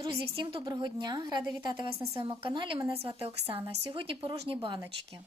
Друзі, всім доброго дня! Рада вітати вас на своєму каналі. Мене звати Оксана. Сьогодні порожні баночки.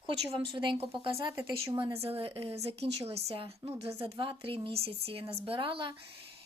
Хочу вам швиденько показати те, що в мене е, закінчилося ну, за- за 2-3 місяці назбирала.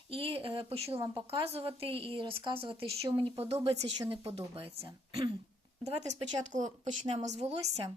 І е, почну вам показувати і розказувати, що мені подобається, що не подобається. Давайте спочатку почнемо з волосся.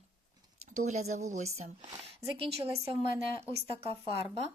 Догляд за волоссям. Закінчилася в мене ось така фарба.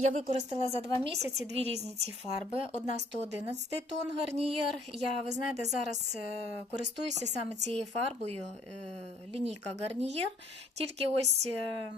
Я використала за два місяці дві різні ці фарби. Одна 111 тон гарнієр. Я, ви знаєте, зараз е, користуюся саме цією фарбою, е, лінійка гарнієр. Тільки ось е,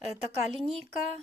е, така лінійка,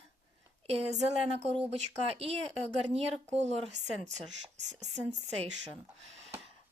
зелена коробочка і гарнієр Color Sensation.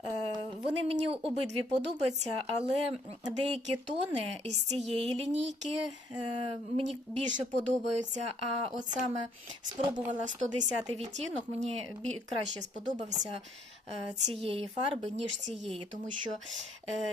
Е, Вони мені обидві подобаються, але деякі тони із цієї лінійки е, мені більше подобаються. А от саме спробувала 110 відтінок, мені краще сподобався е, цієї фарби, ніж цієї, тому що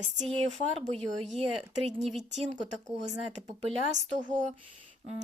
з цією фарбою є три дні відтінку такого, знаєте, попелястого.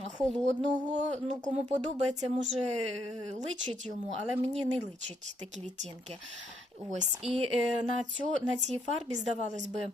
Холодного, ну кому подобається, може личить йому, але мені не личить такі відтінки. Ось, і е, на, цю, на цій фарбі, здавалось би,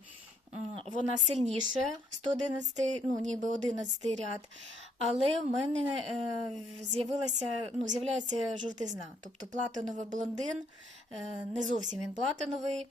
вона сильніше 111, ну, ніби 11 ряд. Але в мене е, з'явилася, ну, з'являється жовтизна. Тобто платиновий блондин, е, не зовсім він платиновий,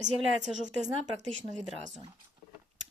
з'являється жовтизна практично відразу.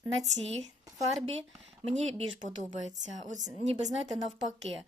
На цій фарбі мені більш подобається. Ось, ніби, знаєте, навпаки.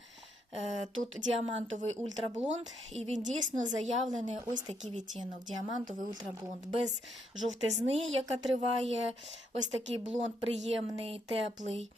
Е, Тут діамантовий ультраблонд, і він дійсно заявлений ось такий відтінок: діамантовий ультраблонд. Без жовтизни, яка триває, ось такий блонд приємний, теплий,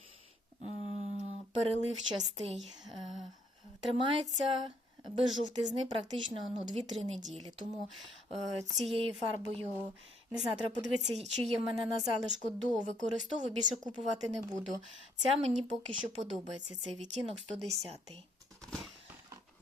переливчастий. Е, Тримається без жовтизни практично ну, 2-3 неділі. Тому е, цією фарбою, не знаю, треба подивитися, чи є в мене на залишку до використовую, більше купувати не буду. Ця мені поки що подобається, цей відтінок 110.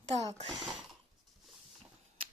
Так.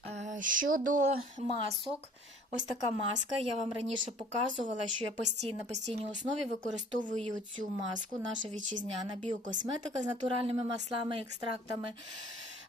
Е, Щодо масок, ось така маска. Я вам раніше показувала, що я постійно на постійній основі використовую цю маску, наша вітчизняна біокосметика з натуральними маслами і екстрактами.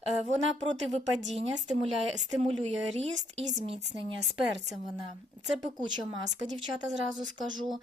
Е, Вона проти випадіння, стимуляє, стимулює ріст і зміцнення. З перцем вона. Це пекуча маска, дівчата, зразу скажу.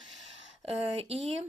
Е, І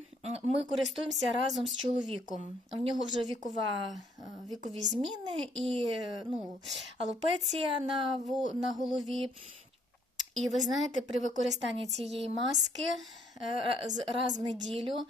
ми користуємося разом з чоловіком. У нього вже вікова, е, вікові зміни і ну, алопеція на, на голові. І ви знаєте, при використанні цієї маски е, раз- в неділю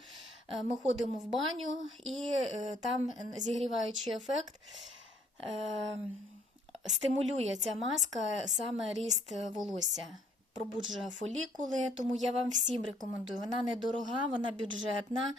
ми ходимо в баню і там зігріваючий ефект стимулює ця маска саме ріст волосся. Пробуджує фолікули, тому я вам всім рекомендую. Вона недорога, вона бюджетна.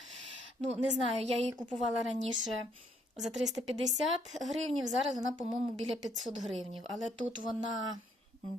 Ну, не знаю, я її купувала раніше за 350 гривнів, зараз вона, по-моєму, біля 500 гривнів. Але тут вона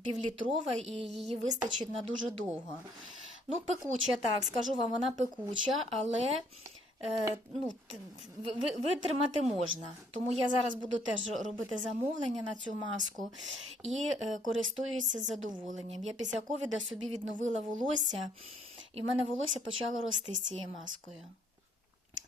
півлітрова і її вистачить на дуже довго. Ну, пекуча, так, скажу вам, вона пекуча, але ну, ви- ви- витримати можна. Тому я зараз буду теж робити замовлення на цю маску і е, користуюся задоволенням. Я після ковіда собі відновила волосся, і в мене волосся почало рости з цією маскою.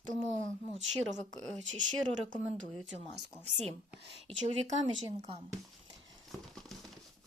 Тому ну, щиро, е, щиро рекомендую цю маску всім. І чоловікам, і жінкам.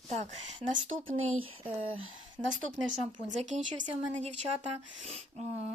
Так, наступний, е, наступний шампунь закінчився в мене, дівчата.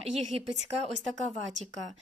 Єгипетська, ось така ватіка.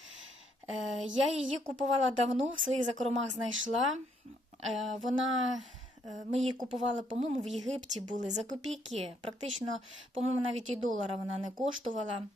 Е, я її купувала давно, в своїх закромах знайшла. Е, вона, е, ми її купували, по-моєму, в Єгипті були за копійки. Практично, по-моєму, навіть і долара вона не коштувала.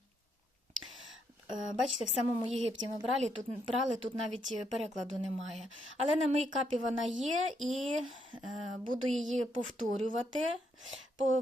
Е, Бачите, в самому Єгипті ми брали, тут, брали, тут навіть перекладу немає. Але на мейкапі вона є, і е, буду її повторювати,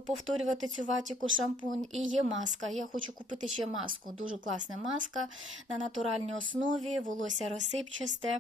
повторювати цю ватіку шампунь. І є маска. Я хочу купити ще маску. Дуже класна маска на натуральній основі, волосся розсипчасте.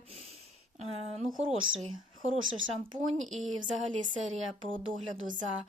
Е, Ну, хороший, хороший шампунь і взагалі серія про догляду за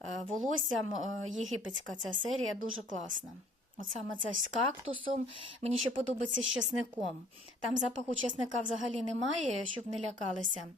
е, волоссям. е, Єгипетська ця серія дуже класна. От саме це з кактусом. Мені ще подобається з чесником. Там запаху чесника взагалі немає, щоб не лякалися.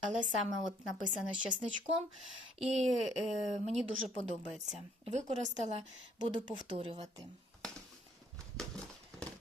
Але саме от написано з чесничком, і е, мені дуже подобається. Використала, буду повторювати.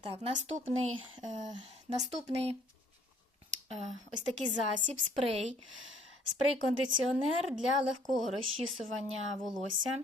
Так, наступний, е, наступний е, ось такий засіб, спрей Спрей-кондиціонер для легкого розчісування волосся.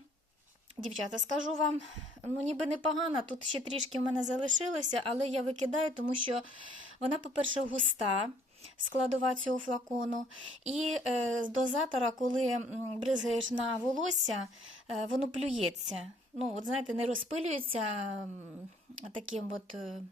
Дівчата, скажу вам, ну ніби непогана, тут ще трішки в мене залишилося, але я викидаю, тому що вона, по-перше, густа, складова цього флакону. І е, з дозатора, коли бризгаєш на волосся, е, воно плюється. Ну, от знаєте, не розпилюється таким от. е,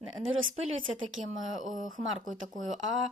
не- розпилюється таким е, хмаркою такою, а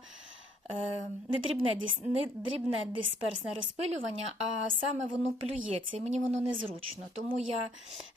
не дрібне, не дрібне дисперсне розпилювання, а саме воно плюється, і мені воно незручно. Тому я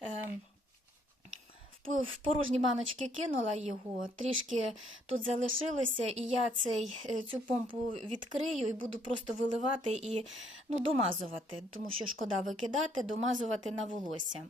е, в порожні баночки кинула його, трішки тут залишилося, і я цей, е, цю помпу відкрию і буду просто виливати і ну, домазувати, тому що шкода викидати, домазувати на волосся.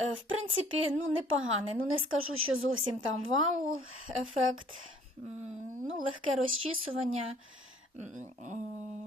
Е, В принципі, ну непоганий. Ну не скажу, що зовсім там вау ефект. М, Ну, легке розчісування,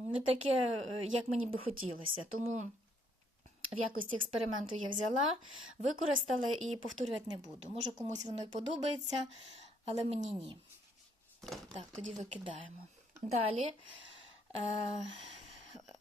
не таке, е, як мені би хотілося. Тому в якості експерименту я взяла, використала і повторювати не буду. Може, комусь воно і подобається, але мені ні. Так, тоді викидаємо. Далі. Е-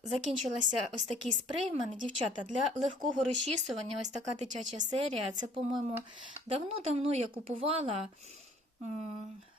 Закінчилася ось такий спрей в мене, дівчата, для легкого розчісування. Ось така дитяча серія. Це, по-моєму, давно-давно я купувала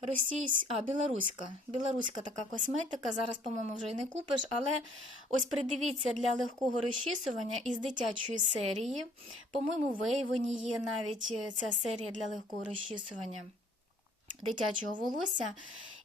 російсь... а, білоруська. Білоруська така косметика. Зараз, по-моєму, вже і не купиш. Але ось придивіться для легкого розчісування із дитячої серії. По-моєму, в Avon є навіть е, ця серія для легкого розчісування дитячого волосся.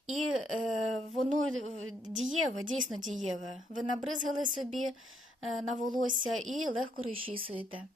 І е, воно е, дієве, дійсно дієве. Ви набризгали собі е, на волосся і легко розчісуєте.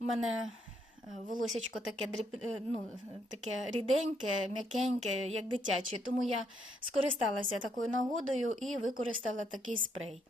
У мене волосечко таке, е, ну, таке ріденьке, м'якеньке, як дитяче. Тому я скористалася такою нагодою і використала такий спрей.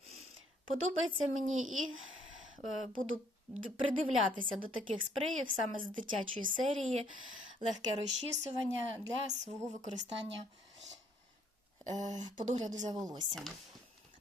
Подобається мені і е, буду придивлятися до таких спреїв саме з дитячої серії, легке розчісування для свого використання е, по догляду за волоссям.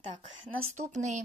Так, наступний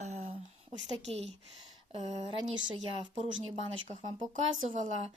е, ось такий. Е, Раніше я в порожніх баночках вам показувала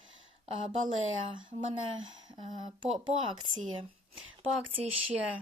балея. У мене е, по, по акції. По акції ще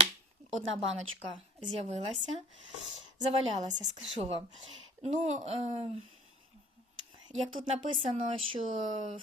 одна баночка з'явилася, завалялася, скажу вам. Ну, е, як тут написано, що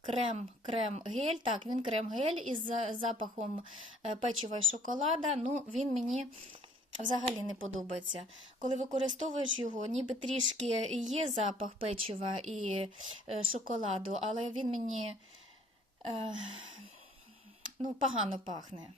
крем, крем гель, так, він крем гель із запахом печива і шоколада. Ну, він мені взагалі не подобається. Коли використовуєш його, ніби трішки є запах печива і е, шоколаду, але він мені е, ну, погано пахне.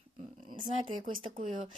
Знаєте, якоюсь такою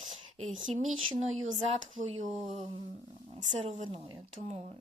е, хімічною, затхлою сировиною. Тому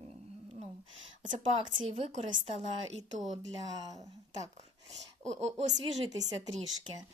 ну, оце по акції використала і то для так, освіжитися трішки.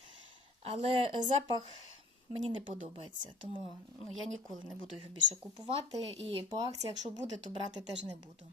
Але запах мені не подобається, тому ну, я ніколи не буду його більше купувати. І по акції, якщо буде, то брати теж не буду.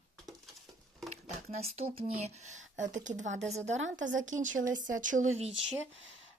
Так, наступні е, такі два дезодоранта закінчилися чоловічі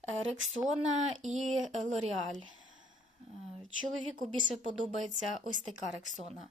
Рексона і Лореаль. Е, Чоловіку більше подобається ось така Рексона.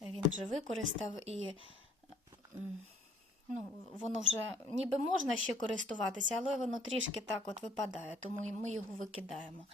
Він вже використав і ну, воно вже ніби можна ще користуватися, але воно трішки так от випадає, тому ми його викидаємо.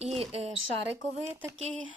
І е, шариковий такий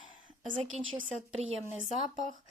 закінчився приємний запах.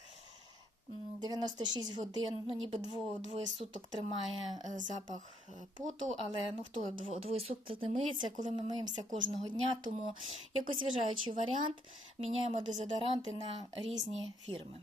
96 годин, ну ніби дво, двоє суток тримає е, запах е, поту, але ну хто дво, двоє суток не миється, коли ми миємося кожного дня, тому як освіжаючий варіант міняємо дезодоранти на різні фірми.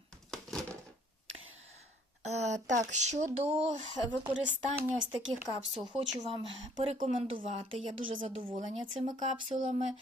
Е, Так, щодо використання ось таких капсул, хочу вам порекомендувати. Я дуже задоволена цими капсулами.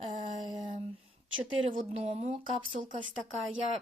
Е, Чотири в одному капсулка ось така. Я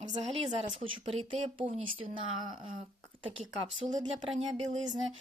взагалі зараз хочу перейти повністю на е, такі капсули для прання білизни,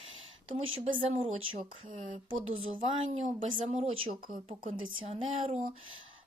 тому що без заморочок по дозуванню, без заморочок по кондиціонеру,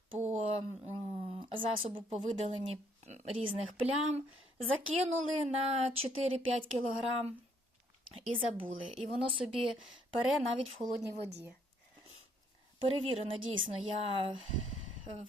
по засобу по видаленні різних плям. Закинули на 4-5 кг і забули. І воно собі пере навіть в холодній воді. Перевірено, дійсно, я е,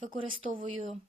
використовую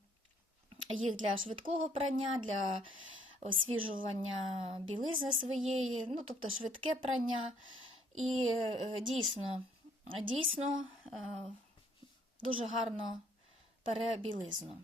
їх для швидкого прання, для освіжування білизни своєї, ну, тобто швидке прання. І е, дійсно, дійсно е, дуже гарно пере білизну.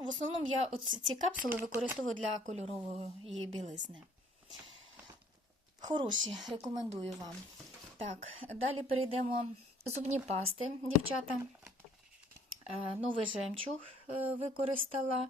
В основному я ці капсули використовую для кольорової білизни. Хороші, рекомендую вам. Так, далі перейдемо зубні пасти, дівчата. Е, Новий жемчуг е, використала.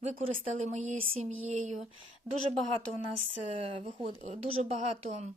Використали моєю сім'єю. Дуже багато у нас е, виход... дуже багато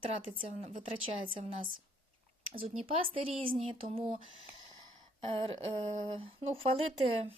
тратиться, витрачається в нас зубні пасти різні, тому ну, хвалити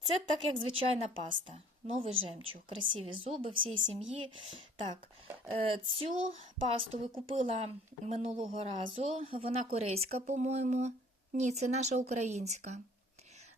це так, як звичайна паста. Новий жемчуг, красиві зуби всієї сім'ї. Так, е, цю пасту ви купила минулого разу. Вона корейська, по-моєму. Ні, це наша українська.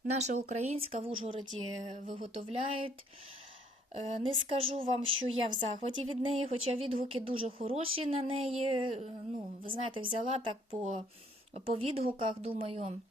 Наша українська в Ужгороді виготовляють. Е, Не скажу вам, що я в захваті від неї, хоча відгуки дуже хороші на неї. Е, Ну, ви знаєте, взяла так по, по відгуках, думаю,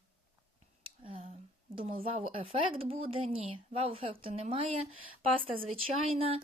думаю, вау-ефект буде. Ні, вау-ефекту немає. Паста звичайна,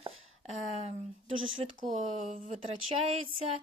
е, дуже швидко витрачається,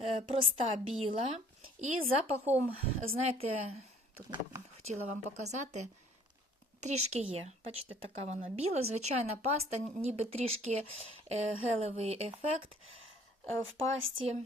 е, проста біла. І запахом, знаєте, тут хотіла вам показати. Трішки є. Бачите, така вона біла, звичайна паста, ніби трішки е, гелевий ефект в пасті.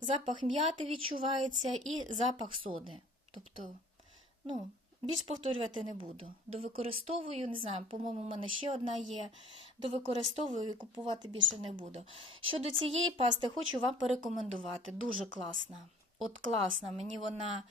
Запах м'яти відчувається і запах соди. Тобто, ну, більш повторювати не буду. Довикористовую, не знаю, по-моєму, у мене ще одна є. Довикористовую і купувати більше не буду. Щодо цієї пасти, хочу вам порекомендувати. Дуже класна. От класна. Мені вона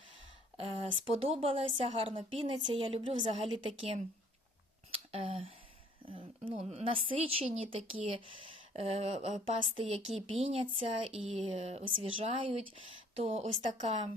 е, сподобалася, гарно піниться. Я люблю взагалі такі е, е, ну, насичені такі пасти, які піняться і е, освіжають. То ось така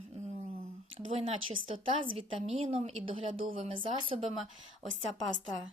двойна чистота з вітаміном і доглядовими засобами. Ось ця паста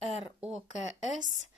РОКС.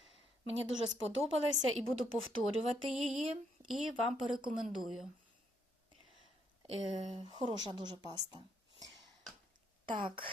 Мені дуже сподобалася і буду повторювати її, і вам порекомендую. Е, хороша дуже паста. Так,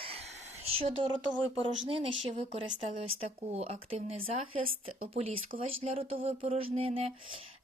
щодо ротової порожнини, ще використали ось таку активний захист, ополіскувач для ротової порожнини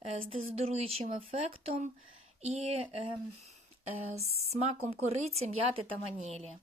е, з дезодоруючим ефектом і е, е, з смаком кориці, м'яти та ванілі.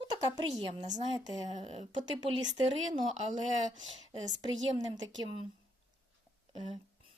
Ну, така приємна, знаєте, по типу лістерину, але е, з приємним таким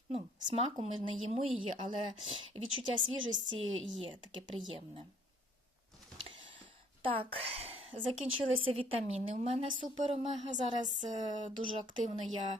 ну, смаком ми не їмо її, але відчуття свіжості є таке приємне. Так, закінчилися вітаміни. У мене супер омега. Зараз е, дуже активно я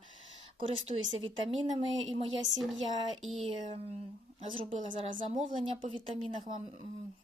користуюся вітамінами і моя сім'я, і ем, зробила зараз замовлення по вітамінах. Вам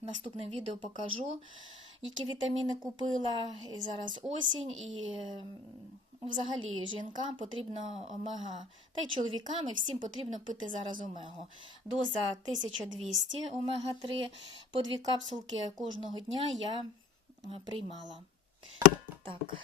наступним відео покажу, які вітаміни купила. І зараз осінь, і ем, взагалі жінкам потрібно омега, та й чоловікам, і всім потрібно пити зараз омегу. Доза 1200 омега-3, по дві капсулки кожного дня я приймала. Так,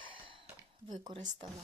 використала.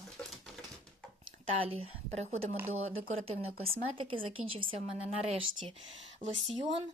Далі переходимо до декоративної косметики. Закінчився в мене нарешті лосьйон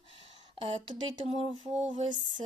е, Today Tomorrow з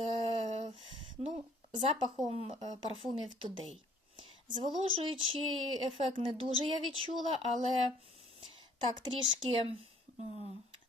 ну, запахом е, парфумів Today. Зволожуючий ефект не дуже я відчула, але так трішки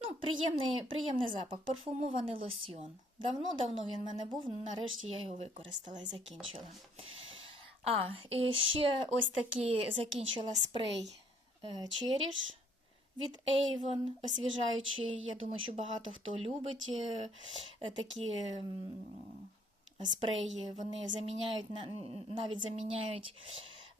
ну, приємний, приємний запах, парфумований лосьйон. Давно-давно він в мене був, нарешті я його використала і закінчила. А, і ще ось такий закінчила спрей е, Cherish від Avon, освіжаючий. Я думаю, що багато хто любить е, е, такі спреї. Вони заміняють, навіть заміняють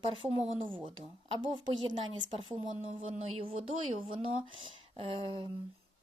парфумовану воду. Або в поєднанні з парфумованою водою воно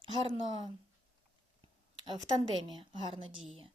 гарно в тандемі гарно діє.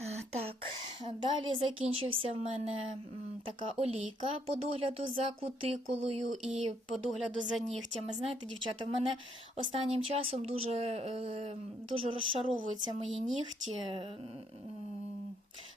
Е, Так, далі закінчився в мене така олійка по догляду за кутикулою і по догляду за нігтями. Знаєте, дівчата, в мене останнім часом дуже, е, дуже розшаровуються мої нігті,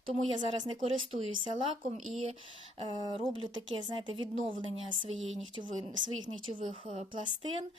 тому я зараз не користуюся лаком і е, роблю таке, знаєте, відновлення своєї нігтьови, своїх нігтьових е, пластин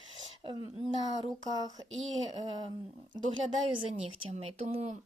ем, на руках і ем, доглядаю за нігтями. Тому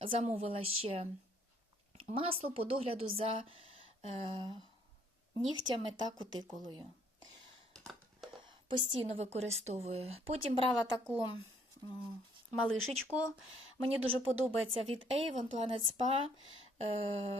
замовила ще масло по догляду за е, нігтями та кутикулою. Постійно використовую. Потім брала таку малишечку. Мені дуже подобається від Avon Planet Spa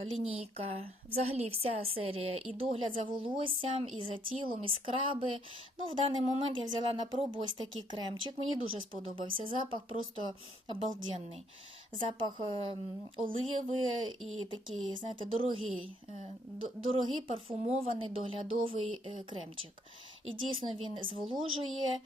лінійка. Взагалі вся серія. І догляд за волоссям, і за тілом, і скраби. Ну, в даний момент я взяла на пробу ось такий кремчик. Мені дуже сподобався. Запах просто обалденний. Запах ем, оливи і такий, знаєте, дорогий, е, дорогий парфумований доглядовий е, кремчик. І дійсно він зволожує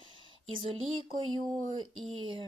і з олійкою, і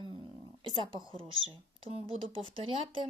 запах хороший. Тому буду повторяти,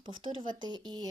повторювати і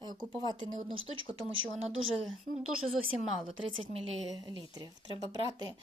е, купувати не одну штучку, тому що вона дуже, ну, дуже зовсім мало, 30 мл. Треба брати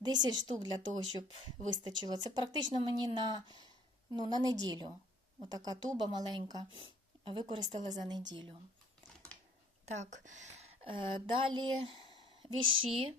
10 штук для того, щоб вистачило. Це практично мені на, ну, на неділю. Отака туба маленька. Використала за неділю. Так, е, далі віші.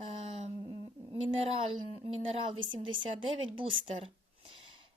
Е, Мінерал, мінерал 89 бустер.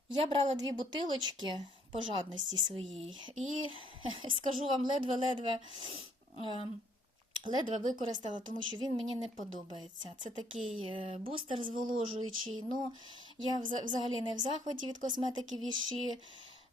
Я брала дві бутилочки по своїй, і скажу вам, ледве-ледве е, ледве використала, тому що він мені не подобається. Це такий е, бустер зволожуючий. Ну, я взагалі не в захваті від косметики віші.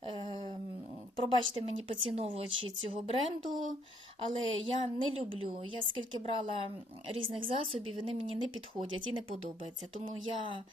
Ем, Пробачте мені поціновувачі цього бренду, але я не люблю. Я скільки брала різних засобів, вони мені не підходять і не подобаються. Тому я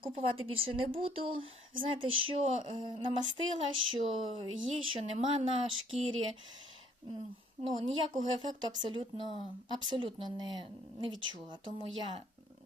купувати більше не буду. Знаєте, що е, намастила, що є, що нема на шкірі. Ну, ніякого ефекту абсолютно, абсолютно не, не відчула. Тому я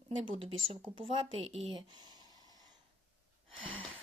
не буду більше купувати і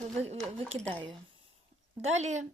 ви- викидаю. Далі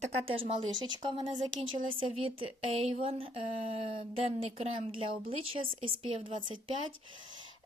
така теж малишечка в мене закінчилася від Avon. е, Денний крем для обличчя з SPF 25.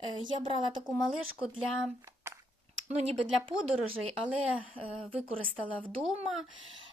Е, Я брала таку малишку для, ну, ніби для подорожей, але е, використала вдома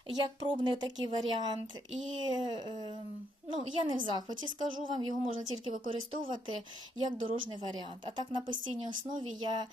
як пробний такий варіант. І е, ну, я не в захваті, скажу вам, його можна тільки використовувати як дорожній варіант. А так на постійній основі я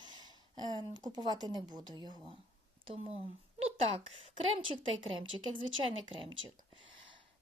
е, купувати не буду його. Тому, ну так, кремчик та й кремчик, як звичайний кремчик.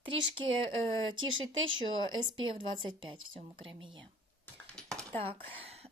Трішки е, тішить те, що SPF 25 в цьому кремі є. Так,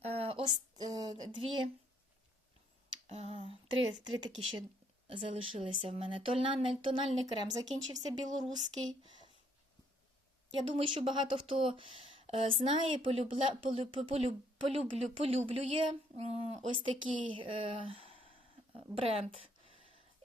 е, ось е, дві, три, три такі ще залишилися в мене. Тональний, тональний крем закінчився білоруський. Я думаю, що багато хто е, знає, полюбля, полю, полю, полюблю, полюблює ось такий е, бренд,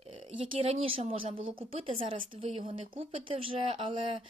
е, який раніше можна було купити. Зараз ви його не купите вже, але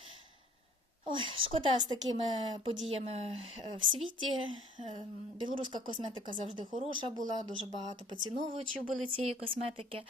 ой, шкода з такими подіями е, в світі. Е, Білоруська косметика завжди хороша була, дуже багато поціновувачів були цієї косметики.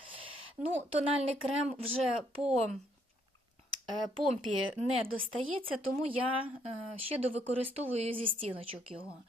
Ну, тональний крем вже по е, помпі не достається, тому я ще довикористовую зі стіночок його.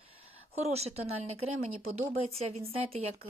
Хороший тональний крем, мені подобається. Він, знаєте, як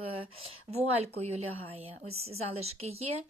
вуалькою лягає. Ось залишки є.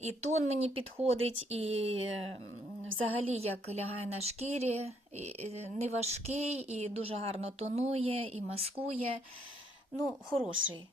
І тон мені підходить, і взагалі як лягає на шкірі, не важкий, і дуже гарно тонує, і маскує. Ну, хороший.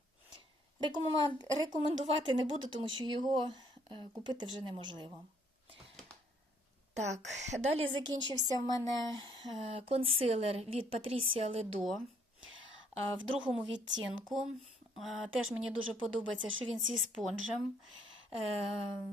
Рекомендувати не буду, тому що його е, купити вже неможливо. Так, далі закінчився в мене е, консилер від Patricia Ledo е, в другому відтінку. Теж мені дуже подобається, що він зі спонжем. Е,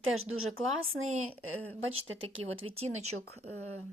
Теж дуже класний. Е, Бачите, такий от відтіночок е,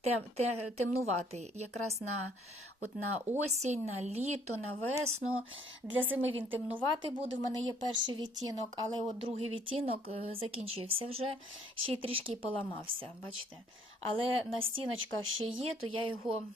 те- те- темнуватий, якраз на, от на осінь, на літо, на весну. Для зими він темнуватий буде. В мене є перший відтінок, але от другий відтінок закінчився вже, ще й трішки поламався. Бачите? Але на стіночках ще є, то я його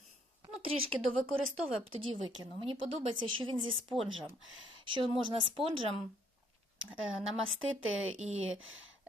ну, трішки довикористовую, а тоді викину. Мені подобається, що він зі спонжем, що можна спонжем намастити і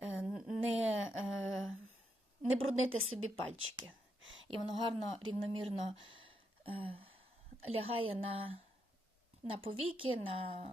е, не, е, не бруднити собі пальчики. І воно гарно, рівномірно е, лягає на, на повіки, на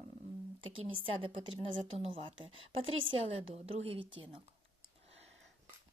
такі місця, де потрібно затонувати. Патрісія Ледо, другий відтінок.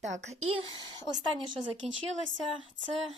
Так, і останнє, що закінчилося, це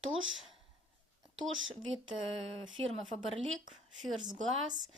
туш. Туш від е, фірми Faberlic First Glass.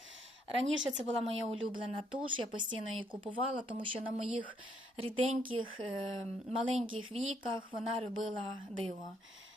Раніше це була моя улюблена туш, я постійно її купувала, тому що на моїх ріденьких, е, маленьких віках вона робила диво.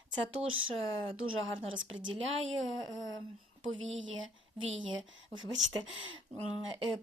Ця туш е, дуже гарно розподіляє е, повії, вії, вибачте,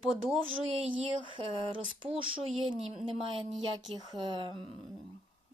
подовжує їх, розпушує, немає ніяких.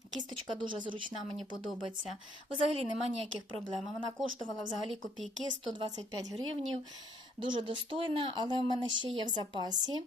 Кісточка дуже зручна, мені подобається. Взагалі немає ніяких проблем. Вона коштувала взагалі копійки 125 гривнів. Дуже достойна, але в мене ще є в запасі.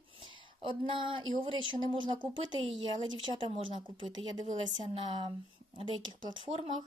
Одна і говорять, що не можна купити її, але дівчата можна купити. Я дивилася на деяких платформах.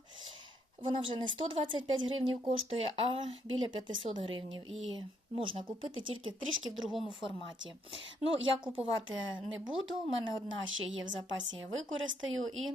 Вона вже не 125 гривнів коштує, а біля 500 гривнів. І можна купити тільки трішки в другому форматі. Ну, я купувати не буду. У мене одна ще є в запасі, я використаю і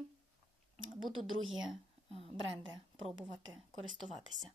буду другі е, бренди пробувати користуватися.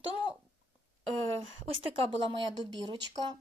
Тому ось така була моя добірочка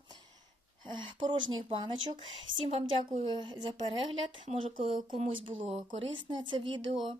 е, порожніх баночок. Всім вам дякую за перегляд. Може, комусь було корисне це відео.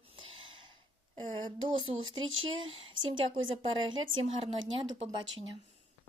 Е, До зустрічі. Всім дякую за перегляд, всім гарного дня, до побачення.